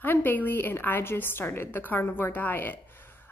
I'm Bailee and I just started the carnivore diet.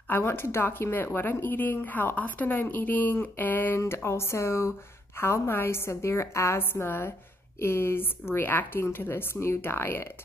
I want to document what I'm eating, how often I'm eating, and also how my severe asthma is reacting to this new diet.